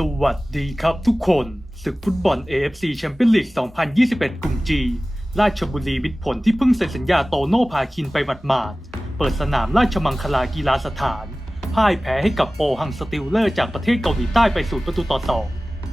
สวัสดีครับทุกคนศึกฟุตบอล AFC แชมเปี้ยนลีก 2021 กลุ่ม G ราชบุรีมิตรผลที่เพิ่งเซ็นสัญญาโตโน่พาคินไปหมาดๆเปิดสนามราชมังคลากีฬาสถาน พ่ายแพ้ให้กับโปฮังสติลเลอร์จากประเทศเกาหลีใต้ไปศูนย์ประตูต่อสอง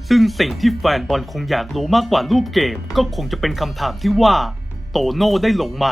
ซึ่งสิ่งที่แฟนบอลคงอยากรู้มากกว่ารูปเกม ก็คงจะเป็นคำถามที่ว่า โตโน่ได้ลงไหม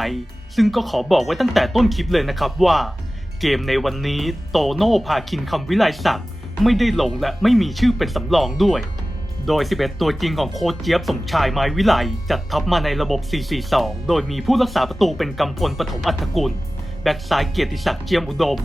ซึ่งก็ขอบอกไว้ตั้งแต่ต้นคลิปเลยนะครับว่า เกมในวันนี้โตโน่พาคินคำวิไลศักดิ์ ไม่ได้ลงและไม่มีชื่อเป็นสำรองด้วย โดย 11 ตัวจริงของโค้ชเจี๊ยบสมชายไม้วิไลจัดทัพมาในระบบ 4-4-2 โดยมีผู้รักษาประตูเป็นกำพลปฐมอัฐกุล แบ็กซ้ายเกียรติศักดิ์เจียมอุดม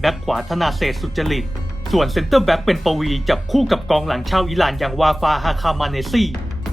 แบ็กขวาธนาเศรษฐ์สุจริต ส่วนเซนเตอร์แบ็กเป็นปวีจับคู่กับกองหลังชาวอิหร่านอย่างวาฟาฮาคามาเนซี่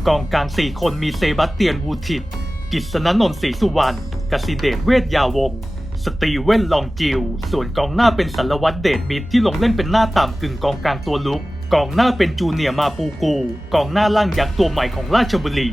กองกลาง 4 คนมีเซบาสเตียนวูทิตกิษณนนท์ศรีสุวรรณกสิเดชเวทยาวงศ์ สตีเวนลองจิว ส่วนกองหน้าเป็นสัลวัตรเดชมิตรที่ลงเล่นเป็นหน้าต่ำกึ่งกองกลางตัวลุก กองหน้าเป็นจูเนียมาปูกู กองหน้าล่างยักษ์ตัวใหม่ของราชบุรี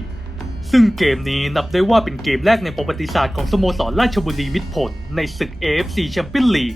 ซึ่งเกมนี้นับได้ว่าเป็นเกมแรกในประวัติศาสตร์ของสโมสรราชบุรีมิตรผล ในศึก AFC แชมเปี้ยนลีก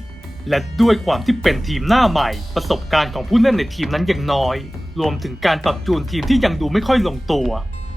และด้วยความที่เป็นทีมหน้าใหม่ ประสบการณ์ของผู้เล่นในทีมนั้นยังน้อย รวมถึงการปรับจูนทีมที่ยังดูไม่ค่อยลงตัว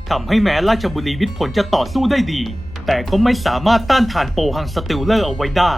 ทำให้แม้ราชบุรีมิตรผลจะต่อสู้ได้ดี แต่ก็ไม่สามารถต้านทานโปฮังสติลเลอร์เอาไว้ได้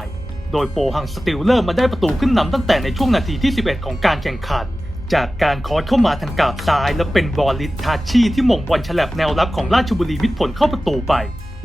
โดยโปฮังสติลเลอร์มาได้ประตูขึ้นนำตั้งแต่ในช่วงนาทีที่ 11 ของการแข่งขัน จากการคอร์สเข้ามาทางกาบซ้าย และเป็นบอลลิสทาชีที่หม่งบอลฉลับแนวรับของราชบุรีมิตรผลเข้าประตูไป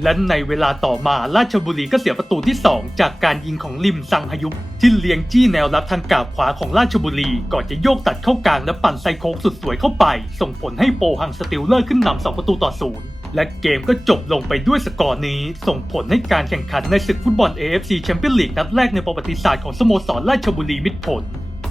และในเวลาต่อมาราชบุรีก็เสียประตูที่ 2 จากการยิงของลิมซังฮยุกที่เลี้ยงจี้แนวรับทางกาบขวาของราชบุรีก่อนจะโยกตัดเข้ากลางและปั่นไซโค้งสุดสวยเข้าไป ส่งผลให้โปฮังสติลเลอร์ขึ้นนำสองประตูต่อศูนย์ และเกมก็จบลงไปด้วยสกอร์นี้ ส่งผลให้การแข่งขันในศึกฟุตบอล AFC แชมเปี้ยนลีกนัดแรกในประวัติศาสตร์ของสโมสรราชบุรีมิตรผล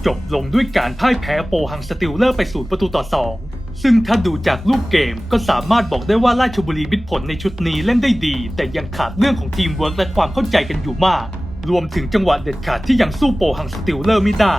จบลงด้วยการพ่ายแพ้โปฮังสติลเลอร์ไปศูนย์ประตูต่อสองซึ่งถ้าดูจากรูปเกมก็สามารถบอกได้ว่าราชบุรีมิตรผลในชุดนี้เล่นได้ดี แต่ยังขาดเรื่องของทีมเวิร์กและความเข้าใจกันอยู่มาก รวมถึงจังหวะเด็ดขาดที่ยังสู้โปฮังสติลเลอร์ไม่ได้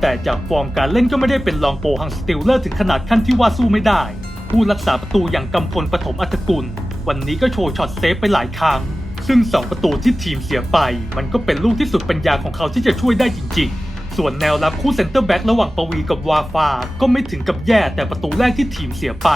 แต่จากฟอร์มการเล่นก็ไม่ได้เป็นรองโปฮังสติลเลอร์ถึงขนาดขั้นที่ว่าสู้ไม่ได้ ผู้รักษาประตูอย่างกำพลปฐมอัฐกุล วันนี้ก็โชว์ช็อตเซฟไปหลายครั้ง ซึ่ง 2 ประตูที่ทีมเสียไป มันก็เป็นลูกที่สุดปัญญาของเขาที่จะช่วยได้จริง ๆ ส่วนแนวรับคู่เซนเตอร์แบ็กระหว่างปวีกับวาฟา ก็ไม่ถึงกับแย่แต่ประตูแรกที่ทีมเสียไป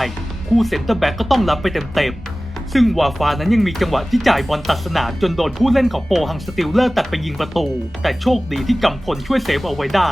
คู่เซนเตอร์แบ็กก็ต้องรับไปเต็มๆ ซึ่งวาฟานั้นยังมีจังหวะที่จ่ายบอลตัดสนามจนโดนผู้เล่นของโปฮังสติลเลอร์ตัดไปยิงประตู แต่โชคดีที่กำพลช่วยเซฟเอาไว้ได้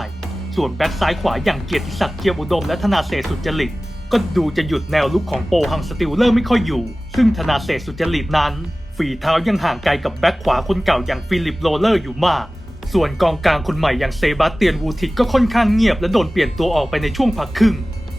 ส่วนแบ็กซ้ายขวาอย่างเกียรติศักดิ์เจียมอุดมและธนาเศสุจริต ก็ดูจะหยุดแนวลุกของโปฮังสติลเลอร์ไม่ค่อยอยู่ ซึ่งธนาเศษสุจริตนั้น ฝีเท้ายังห่างไกลกับแบ็คขวาคนเก่าอย่างฟิลิปโรเลอร์อยู่มาก ส่วนกองกลางคนใหม่อย่างเซบาสเตียนวูทิตก็ค่อนข้างเงียบและโดนเปลี่ยนตัวออกไปในช่วงพักครึ่ง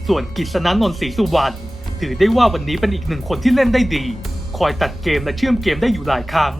ส่วนกิษณนนท์ศรีสุวรรณถือได้ว่าวันนี้เป็นอีกหนึ่งคนที่เล่นได้ดี คอยตัดเกมและเชื่อมเกมได้อยู่หลายครั้ง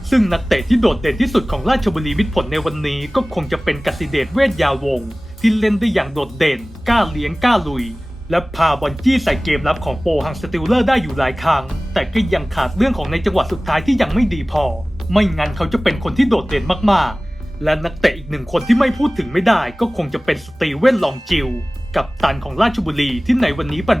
ซึ่งนักเตะที่โดดเด่นที่สุดของราชบุรีมิตรผลในวันนี้ก็คงจะเป็นกสิเดชเวทยาวง ที่เล่นได้อย่างโดดเด่น กล้าเลี้ยงกล้าลุย และพาบอลจี้ใส่เกมรับของโปฮังสติลเลอร์ได้อยู่หลายครั้ง แต่ก็ยังขาดเรื่องของในจังหวะสุดท้ายที่ยังไม่ดีพอ ไม่งั้นเขาจะเป็นคนที่โดดเด่นมากๆ และนักเตะอีกหนึ่งคนที่ไม่พูดถึงไม่ได้ ก็คงจะเป็นสตีเวนลองจิวกับตันของราชบุรีที่ในวันนี้ปั่น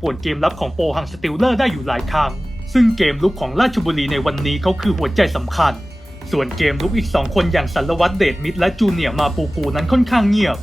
ป่วนเกมรับของโปฮังสติลเลอร์ได้อยู่หลายครั้ง ซึ่งเกมลุกของราชบุรีในวันนี้เขาคือหัวใจสำคัญ ส่วนเกมลุกอีก 2 คนอย่างสันลวัตเดชมิตรและจูเนียร์มาปูปูนั้นค่อนข้างเงียบ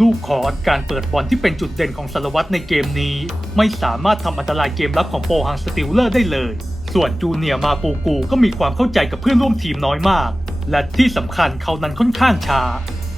ลูกคอร์สการเปิดบอลที่เป็นจุดเด่นของสารวัตรในเกมนี้ ไม่สามารถทำอันตรายเกมรับของโปฮังสติลเลอร์ได้เลย ส่วนจูเนียมาปูกูก็มีความเข้าใจกับเพื่อนร่วมทีมน้อยมาก และที่สำคัญเขานั้นค่อนข้างช้า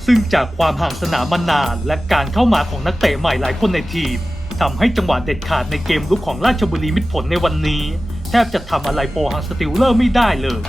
ซึ่งจากความห่างสนามมานาน และการเข้ามาของนักเตะใหม่หลายคนในทีมทำให้จังหวะเด็ดขาดในเกมลุกของราชบุรีมิตรผลในวันนี้ แทบจะทำอะไรโปฮังสติลเลอร์ไม่ได้เลย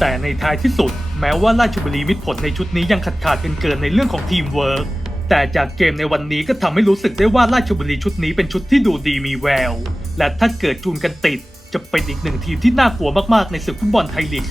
แต่ในท้ายที่สุด แม้ว่าราชบุรีมิตรผลในชุดนี้ยังขาดขาดเกินๆในเรื่องของทีมเวิร์ก แต่จากเกมในวันนี้ก็ทำให้รู้สึกได้ว่าราชบุรีชุดนี้เป็นชุดที่ดูดีมีแวว และถ้าเกิดจูนกันติด จะเป็นอีกหนึ่งทีมที่น่ากลัวมากๆในศึกฟุตบอลไทยลีก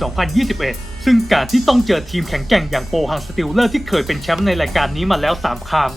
2021 ซึ่งการที่ต้องเจอทีมแข็งแกร่งอย่างโปฮังสติลเลอร์ที่เคยเป็นแชมป์ในรายการนี้มาแล้ว 3 ครั้ง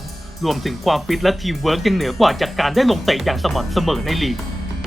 รวมถึงความฟิตและทีมเวิร์กยังเหนือกว่าจากการได้ลงเตะอย่างสม่ำเสมอในลีก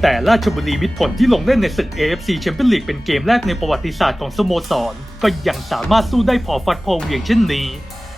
แต่ราชบุรีมิตรผลที่ลงเล่นในศึก AFC แชมเปี้ยนลีกเป็นเกมแรกในประวัติศาสตร์ของสโมสร ก็ยังสามารถสู้ได้พอฟัดพอเหวียงเช่นนี้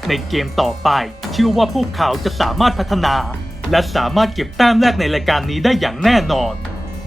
ในเกมต่อไป เชื่อว่าพวกเขาจะสามารถพัฒนา และสามารถเก็บแต้มแรกในรายการนี้ได้อย่างแน่นอน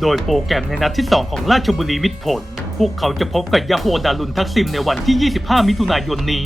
โดยโปรแกรมในนัดที่ 2 ของราชบุรีมิตรผล พวกเขาจะพบกับยาโฮดารุนทักซิมในวันที่ 25 มิถุนายนนี้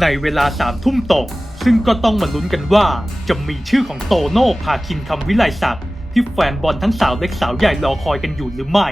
ในเวลาสามทุ่มตรงซึ่งก็ต้องมาลุ้นกันว่า จะมีชื่อของโตโน่พาคินคำวิไลศักดิ์ที่แฟนบอลทั้งสาวเล็กสาวใหญ่รอคอยกันอยู่หรือไม่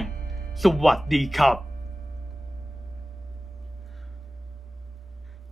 สวัสดีครับ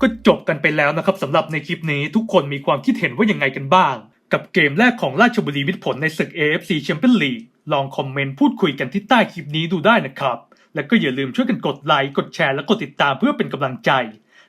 ก็จบกันไปแล้วนะครับสำหรับในคลิปนี้ทุกคนมีความคิดเห็นว่ายังไงกันบ้าง กับเกมแรกของราชบุรีมิตรผลในศึก AFC Champions League ลองคอมเมนต์พูดคุยกันที่ใต้คลิปนี้ดูได้นะครับ และก็อย่าลืมช่วยกันกดไลค์กดแชร์และกดติดตามเพื่อเป็นกำลังใจ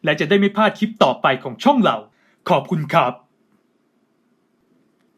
และจะได้ไม่พลาดคลิปต่อไปของช่องเรา ขอบคุณครับ